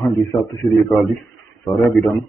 ਹਾਂਜੀ, ਸਤਿ ਸ਼੍ਰੀ ਅਕਾਲ ਜੀ, ਸਾਰਿਆਂ ਵੀਰਾਂ ਨੂੰ।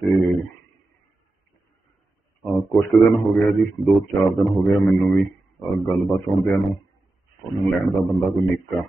ਤੇ ਆ ਕੁਝ ਦਿਨ ਹੋ ਗਿਆ ਜੀ, ਦੋ ਚਾਰ ਦਿਨ ਹੋ ਗਿਆ ਮੈਨੂੰ ਵੀ ਗੱਲਬਾਤ ਸੁਣਦਿਆਂ ਨੂੰ, ਉਹਨੂੰ ਲੈਣ ਦਾ ਬੰਦਾ ਕੋਈ ਨਿੱਕਾ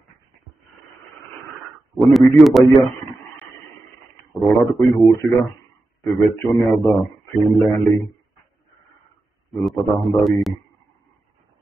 ਉਹਨੇ ਵੀਡੀਓ ਪਾਈ ਆ, ਰੋਲਾ ਤਾਂ ਕੋਈ ਹੋਰ ਸੀਗਾ, ਤੇ ਵਿੱਚ ਉਹਨੇ ਆਪਦਾ ਫੇਮ ਲੈਣ ਲਈ ਜਦੋਂ ਪਤਾ ਹੁੰਦਾ ਵੀ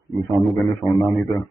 ਵੀ ਸਾਨੂੰ ਕਹਿੰਦੇ ਸੁਣਨਾ ਨਹੀਂ ਤਾਂ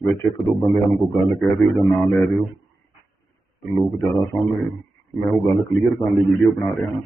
ਵਿੱਚ ਇੱਕ ਦੋ ਬੰਦਿਆਂ ਨੂੰ ਕੋਈ ਗੱਲ ਕਹਿ ਦਿਓ ਜਾਂ ਨਾਂ ਲੈ ਦਿਓ। ਲੋਕ ਜ਼ਿਆਦਾ ਸੁਣਨਗੇ ਮੈਂ ਉਹ ਗੱਲ ਕਲੀਅਰ ਕਰਨ ਲਈ ਵੀਡੀਓ ਬਣਾ ਰਿਹਾ ਹਾਂ।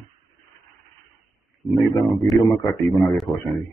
ਨਹੀਂ ਤਾਂ ਵੀਡੀਓ ਮੈਂ ਘੱਟ ਹੀ ਬਣਾ ਕੇ ਖੁਸ਼ ਹਾਂ ਜੀ।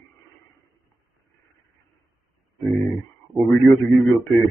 ਤੇ ਉਹ ਵੀਡੀਓ ਸੀਗੀ ਵੀ ਉੱਥੇ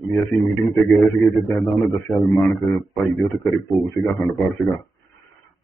ਵੀ ਅਸੀਂ ਮੀਟਿੰਗ ਤੇ ਗਏ ਸੀਗੇ, ਜਿੱਦਾਂ ਦਾ ਉਹਨੇ ਦੱਸਿਆ ਵੀ ਮਾਨਕ ਭਾਈ ਦੇ ਉੱਥੇ ਘਰੇ ਭੋਗ ਸੀਗਾ ਅਖੰਡ ਪਾਠ ਸੀਗਾ।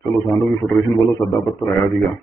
ਚਲੋ ਸਾਨੂੰ ਵੀ ਫੈਡਰੇਸ਼ਨ ਵੱਲੋਂ ਸੱਦਾ ਪੱਤਰ ਆਇਆ ਸੀਗਾ।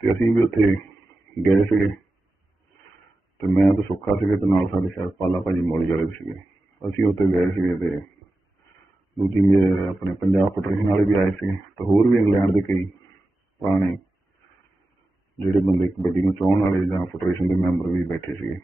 ਤੇ ਅਸੀਂ ਵੀ ਉੱਥੇ ਗਏ ਸੀਗੇ। ਤੇ ਮੈਂ ਤਾਂ ਸੁੱਖਾ ਸੀਗੇ ਤੇ ਨਾਲ ਸਾਡੇ ਸ਼ਾਇਦ ਪਾਲਾ ਭਾਜੀ ਮੌਲੀ ਵਾਲੇ ਵੀ ਸੀਗੇ। ਅਸੀਂ ਉੱਥੇ ਗਏ ਸੀਗੇ ਤੇ ਦੂਜੀ ਮੇਰੇ ਆਪਣੇ ਪੰਜਾਬ ਫੈਡਰੇਸ਼ਨ ਵਾਲੇ ਵੀ ਆਏ ਸੀ ਤੇ ਹੋਰ ਵੀ ਇੰਗਲੈਂਡ ਦੇ ਕਈ ਪੁਰਾਣੇ ਜਿਹੜੇ ਬੰਦੇ ਕਬੱਡੀ ਨੂੰ ਚਾਹਣ ਵਾਲੇ ਜਾਂ ਫੈਡਰੇਸ਼ਨ ਦੇ ਮੈਂਬਰ ਵੀ ਬੈਠੇ ਸੀਗੇ।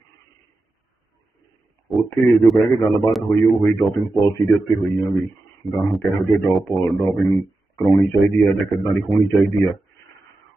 ਉੱਥੇ ਜੋ ਬਹਿ ਕੇ ਗੱਲਬਾਤ ਹੋਈ, ਉਹ ਹੋਈ ਡੋਪਿੰਗ ਪਾਲਿਸੀ ਦੇ ਉੱਤੇ ਹੋਈ ਆ ਵੀ ਗਾਹਾਂ ਕਿਹੋ ਜਿਹੇ ਡੋਪ, ਡੋਪਿੰਗ ਕਰਾਉਣੀ ਚਾਹੀਦੀ ਆ ਜਾਂ ਕਿੱਦਾਂ ਦੀ ਹੋਣੀ ਚਾਹੀਦੀ ਆ।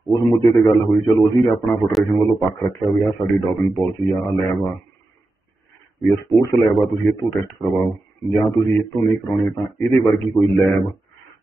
ਉਸ ਮੁੱਦੇ ਤੇ ਗੱਲ ਹੋਈ, ਚਲੋ ਅਸੀਂ ਆਪਣਾ ਫੈਡਰੇਸ਼ਨ ਵੱਲੋਂ ਪੱਖ ਰੱਖਿਆ ਵੀ ਆ ਸਾਡੀ ਡੋਪਿੰਗ ਪਾਲਿਸੀ ਆ ਲੈਬ ਆ। ਵੀ ਸਪੋਰਟਸ ਲੈਬ ਆ, ਤੁਸੀਂ ਇੱਥੋਂ ਟੈਸਟ ਕਰਵਾਓ। ਜਾਂ ਤੁਸੀਂ ਇੱਥੋਂ ਨਹੀਂ ਕਰਾਉਣੇ, ਤਾਂ ਇਹਦੇ ਵਰਗੀ ਕੋਈ ਲੈਬ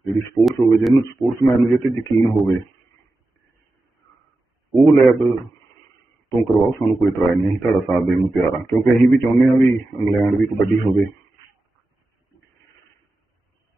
ਜਿਹੜੀ ਸਪੋਰਟਸ ਹੋਵੇ, ਜਿਹਨੂੰ ਸਪੋਰਟਸਮੈਨ ਨੂੰ ਜਿਹਤੇ ਯਕੀਨ ਹੋਵੇ, ਉਹ ਲੈਬ ਤੋਂ ਕਰਵਾਓ, ਸਾਨੂੰ ਕੋਈ ਇਤਰਾਜ਼ ਨਹੀਂ ਤੁਹਾਡਾ ਸਾਥ ਦੇਣ ਨੂੰ ਤਿਆਰ ਆ। ਕਿਉਂਕਿ ਅਸੀਂ ਵੀ ਚਾਹੁੰਦੇ ਆ ਵੀ ਇੰਗਲੈਂਡ ਵੀ ਕਬੱਡੀ ਹੋਵੇ।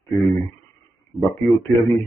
ਤੇ ਬਾਕੀ ਉੱਥੇ ਅਸੀਂ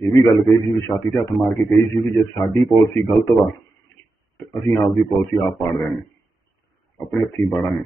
ਇਹ ਵੀ ਗੱਲ ਕਹੀ ਸੀ ਵੀ ਛਾਤੀ ਤੇ ਹੱਥ ਮਾਰ ਕੇ ਕਹੀ ਸੀ ਵੀ ਜੇ ਸਾਡੀ ਪਾਲਿਸੀ ਗਲਤ ਵਾ ਤੇ ਅਸੀਂ ਆਪਦੀ ਪਾਲਿਸੀ ਆਪ ਪਾੜ ਦਿਆਂਗੇ। ਆਪਣੇ ਹੱਥੀਂ ਪਾੜਾਂਗੇ।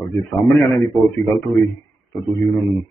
ਔਰ ਜੇ ਸਾਹਮਣੇ ਵਾਲਿਆਂ ਦੀ ਪਾਲਿਸੀ ਗਲਤ ਹੋਈ ਤਾਂ ਤੁਸੀਂ ਉਹਨਾਂ ਨੂੰ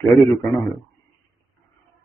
ਕਹਿ ਦਿਓ ਜੋ ਕਹਿਣਾ ਹੋਇਆ।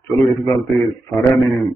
ਚਲੋ, ਇਸ ਗੱਲ ਤੇ ਸਾਰਿਆਂ ਨੇ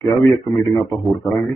ਕਿਹਾ ਵੀ ਇੱਕ ਮੀਟਿੰਗ ਆਪਾਂ ਹੋਰ ਕਰਾਂਗੇ।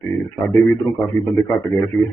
ਤੇ ਸਾਡੇ ਵੀ ਇਧਰੋਂ ਕਾਫੀ ਬੰਦੇ ਘਟ ਗਏ ਸੀਗੇ।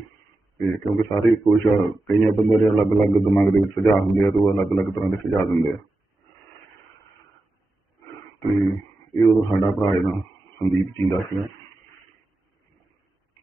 ਤੇ ਕਿਉਂਕਿ ਸਾਰੇ ਕੁਝ ਕਈਆਂ ਬੰਦਿਆਂ ਦੇ ਅਲੱਗ-ਅਲੱਗ ਦਿਮਾਗ ਦੇ ਵਿੱਚ ਸੁਝਾਅ ਹੁੰਦੇ ਆ ਤੇ ਉਹ ਅਲੱਗ-ਅਲੱਗ ਤਰ੍ਹਾਂ ਦੇ ਸੁਝਾਅ ਦਿੰਦੇ ਆ। ਤੇ ਇਹ ਉਦੋਂ ਸਾਡਾ ਭਰਾ ਇਹਦਾ ਸੰਦੀਪ ਜੀ ਦਾ ਸੀਗਾ।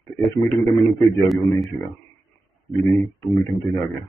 ਤੇ ਇਸ ਮੀਟਿੰਗ ਤੇ ਮੈਨੂੰ ਭੇਜਿਆ ਵੀ ਉਹ ਨਹੀਂ ਸੀਗਾ। ਵੀ ਨਹੀਂ, ਤੂੰ ਮੀਟਿੰਗ ਤੇ ਜਾ ਗਿਆ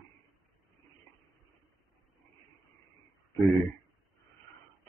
ਤੇ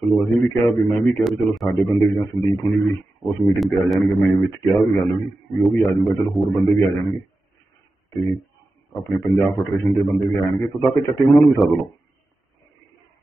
ਚਲੋ ਅਸੀਂ ਵੀ ਕਿਹਾ ਵੀ ਮੈਂ ਵੀ ਕਿਹਾ ਵੀ ਚਲੋ ਸਾਡੇ ਬੰਦੇ ਵੀ ਜਾਂ ਸੰਦੀਪ ਹੁਣੀ ਵੀ ਉਸ ਮੀਟਿੰਗ ਤੇ ਆ ਜਾਣਗੇ। ਮੈਂ ਵਿੱਚ ਕਿਹਾ ਵੀ ਗੱਲ ਵੀ ਵੀ ਉਹ ਵੀ ਆ ਜਾਊਗਾ, ਚਲੋ ਹੋਰ ਬੰਦੇ ਵੀ ਆ ਜਾਣਗੇ। ਤੇ ਆਪਣੇ ਪੰਜਾਬ ਫੈਡਰੇਸ਼ਨ ਦੇ ਬੰਦੇ ਵੀ ਆ ਜਾਣਗੇ। ਤੋਂ ਤੱਕ ਚੱਟੇ ਉਹਨਾਂ ਨੂੰ ਵੀ ਸੱਦ ਲਓ।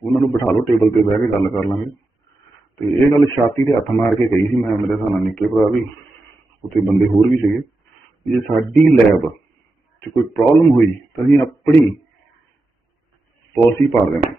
ਉਹਨਾਂ ਨੂੰ ਬਿਠਾ ਲਓ ਟੇਬਲ ਤੇ ਬਹਿ ਕੇ ਗੱਲ ਕਰ ਲਾਂਗੇ। ਤੇ ਇਹ ਗੱਲ ਛਾਤੀ ਤੇ ਹੱਥ ਮਾਰ ਕੇ ਕਹੀ ਸੀ ਮੈਂ, ਮੇਰੇ ਸਾਹਮਣੇ ਨਿੱਕੇ ਭਰਾ ਵੀ, ਉੱਥੇ ਬੰਦੇ ਹੋਰ ਵੀ ਸੀਗੇ। ਜੇ ਸਾਡੀ ਲੈਬ 'ਚ ਕੋਈ ਪ੍ਰੋਬਲਮ ਹੋਈ ਤਾਂ ਅਸੀਂ ਆਪਣੀ ਪਾਲਿਸੀ ਪਾ ਦੇਣਾ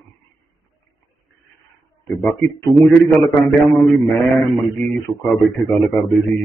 ਤੇ ਬਾਕੀ ਤੂੰ ਜਿਹੜੀ ਗੱਲ ਕਰਨ ਡਿਆ ਵਾਂ ਵੀ ਮੈਂ ਮੰਗੀ, ਸੁੱਖਾ ਬੈਠੇ ਗੱਲ ਕਰਦੇ ਸੀ।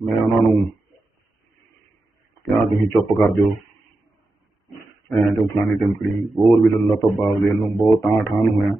ਮੈਂ ਉਹਨਾਂ ਨੂੰ ਕਿਹਾ, ਤੁਸੀਂ ਚੁੱਪ ਕਰ ਦਿਓ ਐਂ ਜੋ ਫਲਾਣੀ ਟੰਕੜੀ ਹੋਰ ਵੀ ਲੱਲਾ ਪੱਬਾ ਦੇ ਨੂੰ ਬਹੁਤ ਤਾਂ ਠਾਨ ਹੋਇਆ।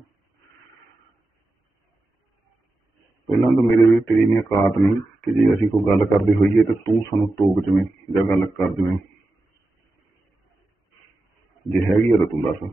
ਪਹਿਲਾਂ ਤਾਂ ਮੇਰੇ ਵੀ ਤੇਰੀ ਨਹੀਂ ਔਕਾਤ ਨਹੀਂ ਕਿ ਜੇ ਅਸੀਂ ਕੋਈ ਗੱਲ ਕਰਦੇ ਹੋਈਏ ਤੇ ਤੂੰ ਸਾਨੂੰ ਟੋਕ ਜਵੇਂ ਜਾਂ ਗੱਲ ਕਰ ਜਵੇਂ। ਜੇ ਹੈਗੀ ਆ ਤਾਂ ਤੂੰ ਦੱਸ।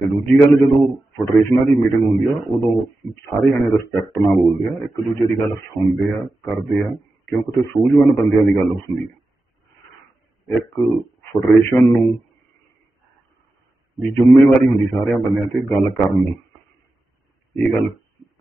ਤੇ ਦੂਜੀ ਗੱਲ ਜਦੋਂ ਫੈਡਰੇਸ਼ਨਾਂ ਦੀ ਮੀਟਿੰਗ ਹੁੰਦੀ ਆ, ਉਦੋਂ ਸਾਰੇ ਜਣੇ ਰਿਸਪੈਕਟ ਨਾਲ ਬੋਲਦੇ ਆ, ਇੱਕ ਦੂਜੇ ਦੀ ਗੱਲ ਸੁਣਦੇ ਆ, ਕਰਦੇ ਆ ਕਿਉਂਕਿ ਤੇ ਸੂਝਵਾਨ ਬੰਦਿਆਂ ਦੀ ਗੱਲ ਹੁੰਦੀ ਹੈ ਇੱਕ ਫੈਡਰੇਸ਼ਨ ਨੂੰ ਦੀ ਜ਼ਿੰਮੇਵਾਰੀ ਹੁੰਦੀ ਸਾਰਿਆਂ ਬੰਦਿਆਂ ਤੇ ਗੱਲ ਕਰਨ ਦੀ। ਇਹ ਗੱਲ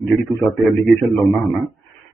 ਜਿਹੜੀ ਤੂੰ ਸਾਤੇ ਐਲੀਗੇਸ਼ਨ ਲਾਉਣਾ ਹਨਾ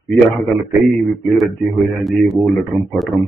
ਵੀ ਆਹ ਗੱਲ ਕਹੀ ਵੀ ਪਲੇਅਰ ਅੱਜੇ ਹੋਏ ਆ ਜੀ ਉਹ ਲਟਰਮ ਫਟਰਮ।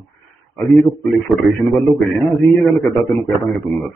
ਅਸੀਂ ਇੱਕ ਪਲੇ ਫੈਡਰੇਸ਼ਨ ਵੱਲੋਂ ਗਏ ਆ, ਅਸੀਂ ਇਹ ਗੱਲ ਕਿੱਦਾਂ ਤੈਨੂੰ ਕਹਿ ਦਾਂਗੇ ਤੂੰ ਦੱਸ।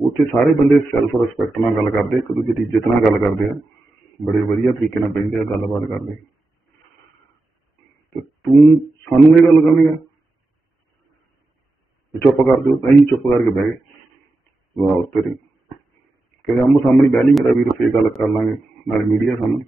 ਉੱਥੇ ਸਾਰੇ ਬੰਦੇ ਸੈਲਫ ਰਿਸਪੈਕਟ ਨਾਲ ਗੱਲ ਕਰਦੇ, ਇੱਕ ਦੂਜੇ ਦੀ ਇੱਜ਼ਤ ਨਾਲ ਗੱਲ ਕਰਦੇ ਆ। ਬੜੇ ਵਧੀਆ ਤਰੀਕੇ ਨਾਲ ਬੈਠਦੇ ਆ, ਗੱਲਬਾਤ ਕਰਦੇ। ਤੇ ਤੂੰ ਸਾਨੂੰ ਇਹ ਗੱਲ ਕਰਨੀਗਾ ਚੁੱਪ ਕਰ ਦਿਓ ਅਸੀਂ ਚੁੱਪ ਕਰਕੇ ਬਹਿ ਗਏ। ਵਾਹ ਤੇਰੀ ਕਿ ਆਮੋ ਸਾਹਮਣੇ ਬਹਿ ਲਈ, ਮੇਰਾ ਵੀਰ ਫੇਰ ਗੱਲ ਕਰ ਲਾਂਗੇ, ਨਾਲ ਮੀਡੀਆ ਸਾਹਮਣੇ।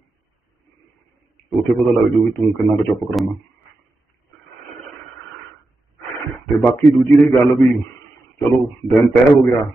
ਉੱਥੇ ਪਤਾ ਲੱਗ ਜੂ ਵੀ ਤੂੰ ਕਿੰਨਾ ਕੁ ਚੁੱਪ ਕਰਾਉਣਾ। ਤੇ ਬਾਕੀ ਦੂਜੀ ਦੀ ਗੱਲ ਵੀ, ਚਲੋ, ਦਿਨ ਤੈਅ ਹੋ ਗਿਆ।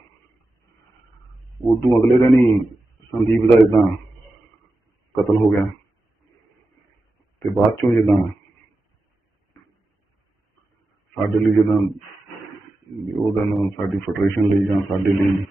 ਉਦੋਂ ਅਗਲੇ ਦਿਨ ਹੀ ਸੰਦੀਪ ਦਾ ਇਦਾਂ ਕਤਲ ਹੋ ਗਿਆ। ਤੇ ਬਾਅਦ ਚੋਂ ਜਿੱਦਾਂ ਸਾਡੇ ਲਈ ਜਿੱਦਾਂ ਉਹ ਦਿਨ ਸਾਡੀ ਫੈਡਰੇਸ਼ਨ ਲਈ ਜਾਂ ਸਾਡੇ ਲਈ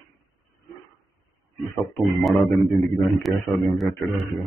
ਸਭ ਤੋਂ ਮਾੜਾ ਦਿਨ ਜ਼ਿੰਦਗੀ ਦਾ ਅਸੀਂ ਕਹਿ ਸਕਦੇ ਹਾਂ ਚੜਿਆ ਸੀਗਾ।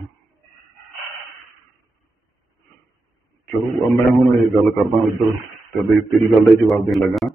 ਚਲੋ ਮੈਂ ਹੁਣ ਇਹ ਗੱਲ ਕਰਦਾ ਇੱਧਰ ਤੇ ਤੇਰੀ ਗੱਲ ਦਾ ਹੀ ਜਵਾਬ ਦੇਣ ਲੱਗਾ।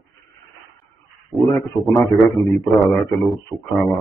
ਉਹਦਾ ਇੱਕ ਸੁਪਨਾ ਸੀਗਾ ਸੰਦੀਪ ਭਰਾ ਦਾ ਚਲੋ ਸੁੱਖਾ ਵਾ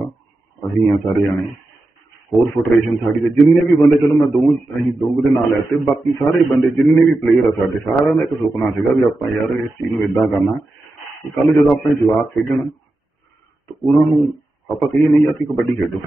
ਅਸੀਂ ਆ ਸਾਰੇ ਜਾਣੇ। ਹੋਰ ਫੈਡਰੇਸ਼ਨ ਸਾਡੀ ਦੇ ਜਿੰਨੇ ਵੀ ਬੰਦੇ ਚਲੋ ਮੈਂ ਦੋ ਅਸੀਂ ਦੋ ਦੇ ਨਾਂ ਲੈਤੇ ਬਾਕੀ ਸਾਰੇ ਬੰਦੇ ਜਿੰਨੇ ਵੀ ਪਲੇਅਰ ਆ ਸਾਡੇ ਸਾਰਿਆਂ ਦਾ ਇੱਕ ਸੁਪਨਾ ਸੀਗਾ ਵੀ ਆਪਾਂ ਯਾਰ ਇਸ ਚੀਜ਼ ਨੂੰ ਇਦਾਂ ਕਰਨਾ। ਕਿ ਕੱਲ ਜਦੋਂ ਆਪਣੇ ਜਵਾਕ ਖੇਡਣ ਤਾਂ ਉਹਨਾਂ ਨੂੰ ਆਪਾਂ ਕਹੀਏ ਨਹੀਂ ਯਾਰ ਕਿ ਕਬੱਡੀ ਖੇਡੋ।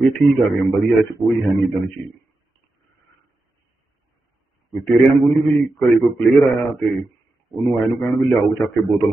ਵੀ ਠੀਕ ਆ ਗੇਮ ਵਧੀਆ, ਇਹ 'ਚ ਕੋਈ ਹੈ ਨਹੀਂ ਇਦਾਂ ਦੀ ਚੀਜ਼। ਵੀ ਤੇਰੇ ਵਾਂਗੂ ਨਹੀਂ ਵੀ ਘਰੇ ਕੋਈ ਪਲੇਅਰ ਆਇਆ ਤੇ ਉਹਨੂੰ ਆਏ ਨੂੰ ਕਹਿਣ ਵੀ ਲਿਆਓ ਚੱਕ ਕੇ ਬੋਤਲ।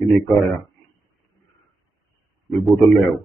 ਇਹਨੇ ਇੱਕ ਆਇਆ। ਵੀ ਬੋਤਲ ਲਿਆਓ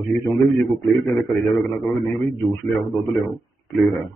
ਅਸੀਂ ਇਹ ਚਾਹੁੰਦੇ ਵੀ ਜੇ ਕੋਈ ਪਲੇਅਰ ਕਦੇ ਘਰੇ ਜਾਵੇ, ਅਗਲਾ ਕਹੇ ਨਹੀਂ ਬਈ ਜੂਸ ਲਿਆਓ, ਦੁੱਧ ਲਿਆਓ ਪਲੇਅਰ ਆ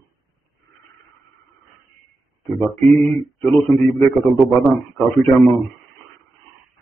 ਤੇ ਬਾਕੀ ਚਲੋ ਸੰਦੀਪ ਦੇ ਕਤਲ ਤੋਂ ਬਾਅਦ ਕਾਫੀ ਟਾਈਮ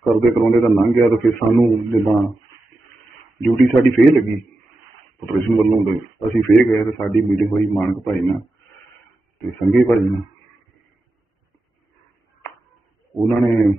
ਕਰਦੇ ਕਰਾਉਂਦੇ ਤਾਂ ਲੰਘ ਗਿਆ ਤੇ ਫਿਰ ਸਾਨੂੰ ਜਿੱਦਾਂ ਡਿਊਟੀ ਸਾਡੀ ਫੇਰ ਲੱਗੀ ਆਪਰੇਸ਼ਨ ਵੱਲੋਂ ਤੇ ਅਸੀਂ ਫੇਰ ਗਏ ਤੇ ਸਾਡੀ ਮੀਟਿੰਗ ਹੋਈ ਮਾਨਕ ਭਾਈ ਨਾਲ ਤੇ ਸੰਗੇ ਭਾਈ ਨਾਲ। ਉਹਨਾਂ ਨੇ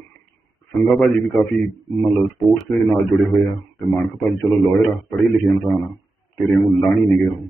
ਸੰਗਾ ਭਾਜੀ ਵੀ ਕਾਫੀ ਮਤਲਬ ਸਪੋਰਟਸ ਦੇ ਨਾਲ ਜੁੜੇ ਹੋਏ ਆ ਤੇ ਮਾਨਕ ਭਾਜੀ ਚਲੋ ਲਾਇਰ ਆ, ਪੜ੍ਹੇ ਲਿਖੇ ਇਨਸਾਨ ਆ, ਤੇਰੇ ਨੂੰ ਲਾਣੀ ਨਹੀਂ ਗਏ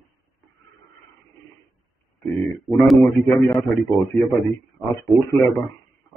ਤੇ ਉਹਨਾਂ ਨੂੰ ਅਸੀਂ ਕਿਹਾ ਵੀ ਆਹ ਸਾਡੀ ਪਾਲਿਸੀ ਆ ਭਾਜੀ, ਆਹ ਸਪੋਰਟਸ ਲੈਬ ਆ।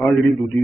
ਆਹ ਜਿਹੜੀ ਦੂਜੀ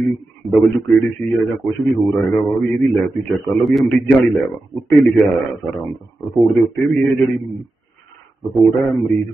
WKDC ਆ ਜਾਂ ਕੁਝ ਵੀ ਹੋਰ ਹੈਗਾ ਵਾ, ਵੀ ਇਹਦੀ ਲੈਬ ਵੀ ਚੈੱਕ ਕਰ ਲਓ ਵੀ ਇਹ ਮਰੀਜ਼ਾਂ ਵਾਲੀ ਲੈਬ ਆ, ਉੱਤੇ ਲਿਖਿਆ ਹੋਇਆ ਸਾਰਾ ਹੁੰਦਾ। ਰਿਪੋਰਟ ਦੇ ਉੱਤੇ ਵੀ ਇਹ ਜਿਹੜੀ ਰਿਪੋਰਟ ਹੈ ਮਰੀਜ਼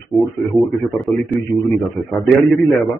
ਸਪੋਰਟਸ ਹੋਰ ਕਿਸੇ ਪਰਪਸ ਲਈ ਤੁਸੀਂ ਯੂਜ਼ ਨਹੀਂ ਕਰ ਸਕਦੇ। ਸਾਡੇ ਵਾਲੀ ਜਿਹੜੀ ਲੈਬ ਆ,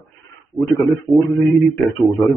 ਉਹ ਚ ਕੱਲੇ ਸਪੋਰਟਸ ਦੇ ਹੀ ਟੈਸਟ ਹੋ ਸਾਰੇ।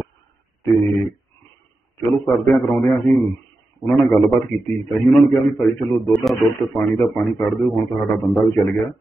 ਤੇ ਚਲੋ ਕਰਦੇ ਆ, ਕਰਾਉਂਦੇ ਆ ਅਸੀਂ। ਉਹਨਾਂ ਨਾਲ ਗੱਲਬਾਤ ਕੀਤੀ। ਤਾਂ ਅਸੀਂ ਉਹਨਾਂ ਨੂੰ ਕਿਹਾ ਵੀ ਭਾਈ ਚਲੋ ਦੁੱਧ ਦਾ ਦੁੱਧ ਤੇ ਪਾਣੀ ਦਾ ਪਾਣੀ ਕੱਢ ਦਿਓ। ਹੁਣ ਤਾਂ ਸਾਡਾ ਬੰਦਾ ਵੀ ਚੱਲ ਗਿਆ।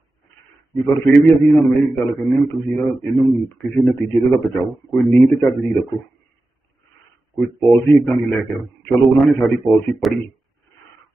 ਵੀ ਪਰ ਫਿਰ ਵੀ ਅਸੀਂ ਤੁਹਾਨੂੰ ਇਹ ਗੱਲ ਕਹਿੰਦੇ ਹਾਂ ਵੀ ਤੁਸੀਂ ਇਹਦਾ ਇਹਨੂੰ ਕਿਸੇ ਨਤੀਜੇ ਤੇ ਤਾਂ ਬਚਾਓ ਕੋਈ ਨੀਤ ਚੱਜ ਦੀ ਰੱਖੋ। ਕੋਈ ਪਾਲਿਸੀ ਇਦਾਂ ਦੀ ਲੈ ਕੇ ਆਓ। ਚਲੋ, ਉਹਨਾਂ ਨੇ ਸਾਡੀ ਪਾਲਿਸੀ ਪੜ੍ਹੀ।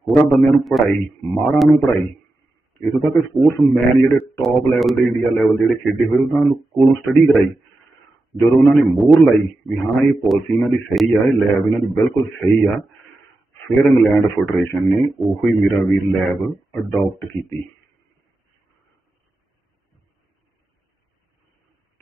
ਹੋਰਾਂ ਬੰਦਿਆਂ ਨੂੰ ਪੜ੍ਹਾਈ ਮਾਰਾਂ ਨੂੰ ਪੜ੍ਹਾਈ। ਇਥੋਂ ਤੱਕ ਸਪੋਰਟਸ ਮੈਨ ਜਿਹੜੇ ਟੌਪ ਲੈਵਲ ਦੇ ਇੰਡੀਆ ਲੈਵਲ ਦੇ ਜਿਹੜੇ ਖੇਡੇ ਹੋਏ, ਉਹਨਾਂ ਨੂੰ ਕੋਲੋਂ ਸਟੱਡੀ ਕਰਾਈ। ਜਦੋਂ ਉਹਨਾਂ ਨੇ ਮੋਹਰ ਲਾਈ ਵੀ ਹਾਂ, ਇਹ ਪਾਲਿਸੀ ਇਹਨਾਂ ਦੀ ਸਹੀ ਆ, ਇਹ ਲੈਬ ਇਹਨਾਂ ਦੀ ਬਿਲਕੁਲ ਸਹੀ ਆ, ਫਿਰ ਇੰਗਲੈਂਡ ਫੈਡਰੇਸ਼ਨ ਨੇ ਉਹੀ ਮੇਰਾ ਵੀਰ ਲੈਬ ਅਡਾਪਟ ਕੀਤੀ।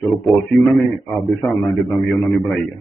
ਚਲੋ ਪਾਲਿਸੀ ਉਹਨਾਂ ਨੇ ਆਪਦੇ ਹਿਸਾਬ ਨਾਲ ਜਿੱਦਾਂ ਵੀ ਉਹਨਾਂ ਨੇ ਬਣਾਈ ਆ।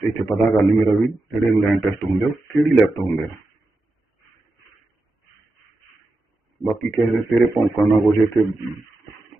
ਤੇ ਇੱਥੇ ਪਤਾ ਕਰ ਲਈ ਮੇਰਾ ਵੀ, ਜਿਹੜੇ ਇੰਗਲੈਂਡ ਟੈਸਟ ਹੁੰਦੇ ਆ, ਉਹ ਕਿਹੜੀ ਲੈਬ ਤੋਂ ਹੁੰਦੇ ਆ? ਬਾਕੀ ਕਿਸੇ ਤੇਰੇ ਭੌਂਕਣ ਨਾਲ ਕੁਛ, ਇੱਥੇ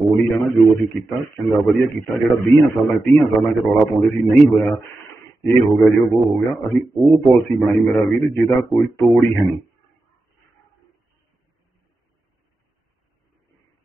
ਹੋ ਨਹੀਂ ਜਾਣਾ, ਜੋ ਅਸੀਂ ਕੀਤਾ, ਚੰਗਾ ਵਧੀਆ ਕੀਤਾ, ਜਿਹੜਾ 20 ਸਾਲਾਂ 30 ਸਾਲਾਂ ਚ ਰੌਲਾ ਪਾਉਂਦੇ ਸੀ, ਨਹੀਂ ਹੋਇਆ, ਇਹ ਹੋ ਗਿਆ, ਜੋ ਉਹ ਹੋ ਗਿਆ, ਅਸੀਂ ਉਹ ਪਾਲਿਸੀ ਬਣਾਈ ਮੇਰਾ ਵੀਰ, ਜਿਹਦਾ ਕੋਈ ਤੋੜ ਹੀ ਹੈ ਨਹੀਂ।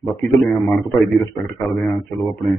ਬਾਕੀ ਚਲੋ ਮਾਨਕ ਭਾਈ ਦੀ ਰਿਸਪੈਕਟ ਕਰਦੇ ਆ, ਚਲੋ ਆਪਣੇ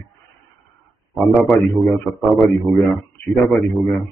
ਪਾਲਾ ਭਾਜੀ ਹੋ ਗਿਆ, ਸੱਤਾ ਭਾਜੀ ਹੋ ਗਿਆ, ਸ਼ੀਰਾ ਭਾਜੀ ਹੋ ਗਿਆ।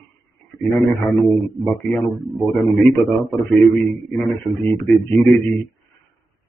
ਇਹਨਾਂ ਨੇ ਸਾਨੂੰ, ਬਾਕੀਆਂ ਨੂੰ ਬਹੁਤਿਆਂ ਨੂੰ ਨਹੀਂ ਪਤਾ, ਪਰ ਫੇਰ ਵੀ ਇਹਨਾਂ ਨੇ ਸੰਦੀਪ ਦੇ ਜੀਂਦੇ ਜੀ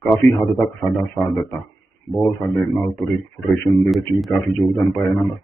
ਕਾਫੀ ਹੱਦ ਤੱਕ ਸਾਡਾ ਸਾਥ ਦਿੱਤਾ। ਬਹੁਤ ਸਾਡੇ ਨਾਲ ਤੁਰੇ ਫੈਡਰੇਸ਼ਨ ਦੇ ਵਿੱਚ ਵੀ ਕਾਫੀ ਯੋਗਦਾਨ ਪਾਇਆ ਇਹਨਾਂ ਦਾ।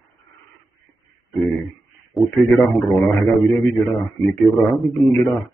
ਤੇ ਉੱਥੇ ਜਿਹੜਾ ਹੁਣ ਰੌਲਾ ਹੈਗਾ ਵੀਰੇ, ਵੀ ਜਿਹੜਾ ਨਿੱਕੇ ਭਰਾ, ਵੀ ਤੂੰ ਜਿਹੜਾ,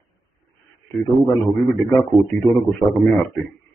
ਤੇ ਤਾਂ ਉਹ ਗੱਲ ਹੋ ਗਈ ਵੀ ਡਿੱਗਾ ਖੋਤੀ ਤੋਂ ਉਹਦਾ ਗੁੱਸਾ ਕਮਿਆਰ ਤੇ।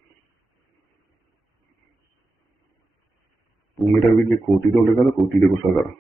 ਤੂੰ ਮੇਰਾ ਵੀ ਜੇ ਖੋਤੀ ਤੋਂ ਡਿੱਗਾ ਤਾਂ ਖੋਤੀ ਤੇ ਗੁੱਸਾ ਕਰ।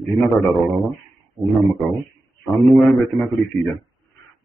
ਜਿੰਨਾ ਰੌਲਾ ਵਾ ਉਹਨਾਂ ਮਕਾਓ। ਸਾਨੂੰ ਐ ਵਿੱਚ ਕੋਈ ਚੀਜ਼ ਆ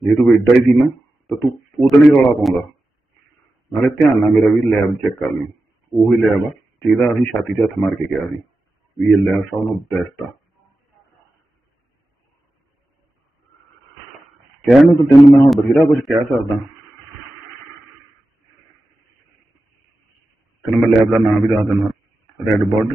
ਜੇ ਤੂੰ ਏਡਾ ਹੀ ਸੀ ਨਾ, ਤਾਂ ਤੂੰ ਉਦੋਂ ਹੀ ਰੌਲਾ ਪਾਉਂਦਾ। ਨਾਲੇ ਧਿਆਨ ਨਾਲ ਮੇਰਾ ਵੀ ਲੈਬ ਚੈੱਕ ਕਰ ਲਈ। ਉਹੀ ਲੈਬ ਆ, ਜਿਹਦਾ ਅਸੀਂ ਛਾਤੀ 'ਤੇ ਹੱਥ ਮਾਰ ਕੇ ਕਿਹਾ ਸੀ ਵੀ ਇਹ ਲੈਬ ਸਭ ਨੂੰ ਬੈਸਟ ਆ। ਕਹਿਣ ਨੂੰ ਤਾਂ ਤੈਨੂੰ ਮੈਂ ਹੁਣ ਬਥੇਰਾ ਕੁਝ ਕਹਿ ਸਕਦਾ। ਤੈਨੂੰ ਮੈਂ ਲੈਬ ਦਾ ਨਾਮ ਵੀ ਦੱਸ ਦਿੰਦਾ ਰੈੱਡ ਬੋਰਡ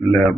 ਲੈਬ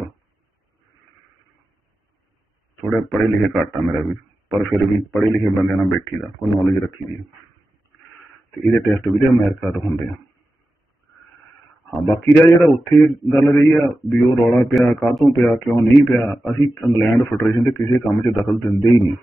ਥੋੜੇ ਪੜ੍ਹੇ ਲਿਖੇ ਘੱਟ ਆ ਮੇਰਾ ਵੀ, ਪਰ ਫਿਰ ਵੀ ਪੜ੍ਹੇ ਲਿਖੇ ਬੰਦਿਆਂ ਨਾਲ ਬੈਠੀ ਦਾ, ਕੋਈ ਨੌਲੇਜ ਰੱਖੀ ਦੀ ਤੇ ਇਹਦੇ ਟੈਸਟ ਵੀ ਤੇ ਅਮਰੀਕਾ ਤੋਂ ਹੁੰਦੇ ਆ। ਹਾਂ, ਬਾਕੀ ਦਾ ਜਿਹੜਾ ਉੱਥੇ ਗੱਲ ਰਹੀ ਆ ਵੀ ਉਹ ਰੌਲਾ ਪਿਆ, ਕਾਹਤੋਂ ਪਿਆ, ਕਿਉਂ ਨਹੀਂ ਪਿਆ, ਅਸੀਂ ਇੰਗਲੈਂਡ ਫੈਡਰੇਸ਼ਨ ਦੇ ਕਿਸੇ ਕੰਮ 'ਚ ਦਖਲ ਦਿੰਦੇ ਹੀ ਨਹੀਂ।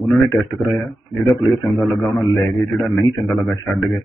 ਉਹਨਾਂ ਨੇ ਟੈਸਟ ਕਰਾਇਆ, ਜਿਹੜਾ ਪਲੇਅਰ ਚੰਗਾ ਲੱਗਾ, ਉਹਨਾਂ ਲੈ ਗਏ, ਜਿਹੜਾ ਨਹੀਂ ਚੰਗਾ ਲੱਗਾ, ਛੱਡ ਗਏ।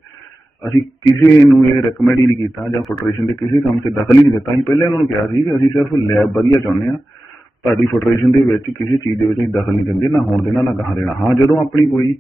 ਅਸੀਂ ਕਿਸੇ ਨੂੰ ਇਹ ਰეკਮੈਂਡ ਹੀ ਨਹੀਂ ਕੀਤਾ ਜਾਂ ਫੈਡਰੇਸ਼ਨ ਦੇ ਕਿਸੇ ਕੰਮ 'ਚ ਦਖਲ ਹੀ ਨਹੀਂ ਦਿੱਤਾ। ਅਸੀਂ ਪਹਿਲਾਂ ਉਹਨਾਂ ਨੂੰ ਕਿਹਾ ਸੀ ਕਿ ਅਸੀਂ ਸਿਰਫ ਲੈਬ ਵਧੀਆ ਚਾਹੁੰਦੇ ਆ ਤੁਹਾਡੀ ਫੈਡਰੇਸ਼ਨ ਦੇ ਵਿੱਚ ਕਿਸੇ ਚੀਜ਼ ਦੇ ਵਿੱਚ ਅਸੀਂ ਦਖਲ ਨਹੀਂ ਦਿੰਦੇ, ਨਾ ਹੋਣ ਦੇਣਾ, ਨਾ ਗਾਹਾਂ ਦੇਣਾ। ਹਾਂ, ਜਦੋਂ ਆਪਣੀ ਕੋਈ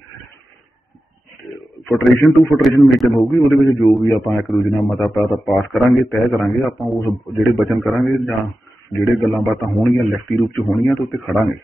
ਫੈਡਰੇਸ਼ਨ ਟੂ ਫੈਡਰੇਸ਼ਨ ਮੀਟਿੰਗ ਹੋਊਗੀ, ਉਹਦੇ ਵਿੱਚ ਜੋ ਵੀ ਆਪਾਂ ਇੱਕ ਦੂਜੇ ਨਾਲ ਮਤਾ ਪਾਸ ਪਾਸ ਕਰਾਂਗੇ, ਤੈਅ ਕਰਾਂਗੇ, ਆਪਾਂ ਉਸ ਜਿਹੜੇ ਬਚਨ ਕਰਾਂਗੇ ਜਾਂ ਜਿਹੜੇ ਗੱਲਾਂ ਬਾਤਾਂ ਹੋਣਗੀਆਂ ਲਿਖਤੀ ਰੂਪ ਚ ਹੋਣਗੀਆਂ ਤਾਂ ਉੱਤੇ ਖੜਾਂਗੇ।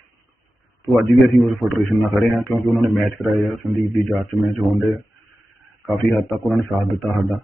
ਤੋਂ ਅੱਜ ਵੀ ਅਸੀਂ ਉਸ ਫੈਡਰੇਸ਼ਨ ਨਾਲ ਖੜੇ ਹਾਂ, ਕਿਉਂਕਿ ਉਹਨਾਂ ਨੇ ਮੈਚ ਕਰਾਏ ਆ ਸੰਦੀਪ ਦੀ ਜਾਂਚ ਮੈਚ ਹੋਣ ਦੇ ਕਾਫੀ ਹੱਦ ਤੱਕ ਉਹਨਾਂ ਨੇ ਸਾਥ ਦਿੱਤਾ ਸਾਡਾ।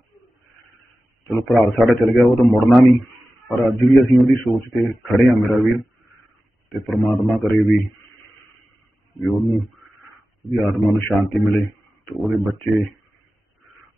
ਚਲੋ ਭਰਾ ਸਾਡਾ ਚਲ ਗਿਆ, ਉਹ ਤਾਂ ਮੁੜਨਾ ਨਹੀਂ। ਪਰ ਅੱਜ ਵੀ ਅਸੀਂ ਉਹਦੀ ਸੋਚ ਤੇ ਖੜੇ ਆ ਮੇਰਾ ਵੀਰ, ਤੇ ਪ੍ਰਮਾਤਮਾ ਕਰੇ ਵੀ ਵੀ ਉਹਨੂੰ, ਉਹਦੀ ਆਤਮਾ ਨੂੰ ਸ਼ਾਂਤੀ ਮਿਲੇ ਤੇ ਉਹਦੇ ਬੱਚੇ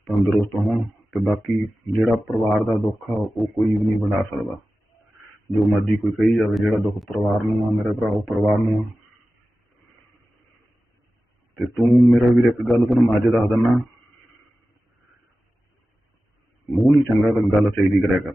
ਤੰਦਰੁਸਤ ਹੋਣ ਤੇ ਬਾਕੀ ਜਿਹੜਾ ਪਰਿਵਾਰ ਦਾ ਦੁੱਖ ਆ, ਉਹ ਕੋਈ ਵੀ ਨਹੀਂ ਵੰਡਾ ਸਕਦਾ। ਜੋ ਮਰਜ਼ੀ ਕੋਈ ਕਹੀ ਜਾਵੇ, ਜਿਹੜਾ ਦੁੱਖ ਪਰਿਵਾਰ ਨੂੰ ਆ, ਮੇਰੇ ਭਰਾ, ਉਹ ਪਰਿਵਾਰ ਨੂੰ ਆ। ਤੇ ਤੂੰ ਮੇਰਾ ਵੀਰ ਇੱਕ ਗੱਲ ਤੈਨੂੰ ਮੱਝ ਦੱਸ ਦਿੰਦਾ ਮੂੰਹ ਨਹੀਂ ਚੰਗਾ ਤਾਂ ਗੱਲ ਚਾਹੀਦੀ ਕਰਿਆ ਕਰ।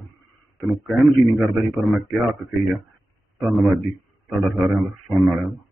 ਤੈਨੂੰ ਕਹਿਣ ਜੀ ਨਹੀਂ ਕਰਦਾ ਸੀ, ਪਰ ਮੈਂ ਕਿਹਾ ਹੱਕ ਕਹੀ ਆ। ਧੰਨਵਾਦ ਜੀ, ਤੁਹਾਡਾ ਸਾਰਿਆਂ ਦਾ, ਸੁਣਨ ਵਾਲਿਆਂ ਦਾ।